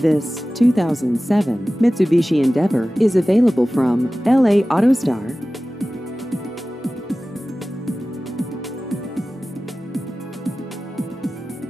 This 2007 Mitsubishi Endeavor is available from LA AutoStar.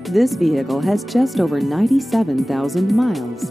This vehicle has just over 97,000 miles.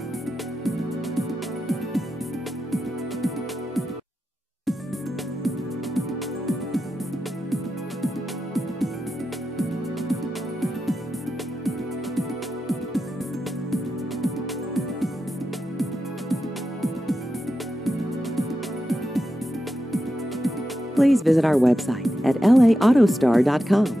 Please visit our website at laautostar.com.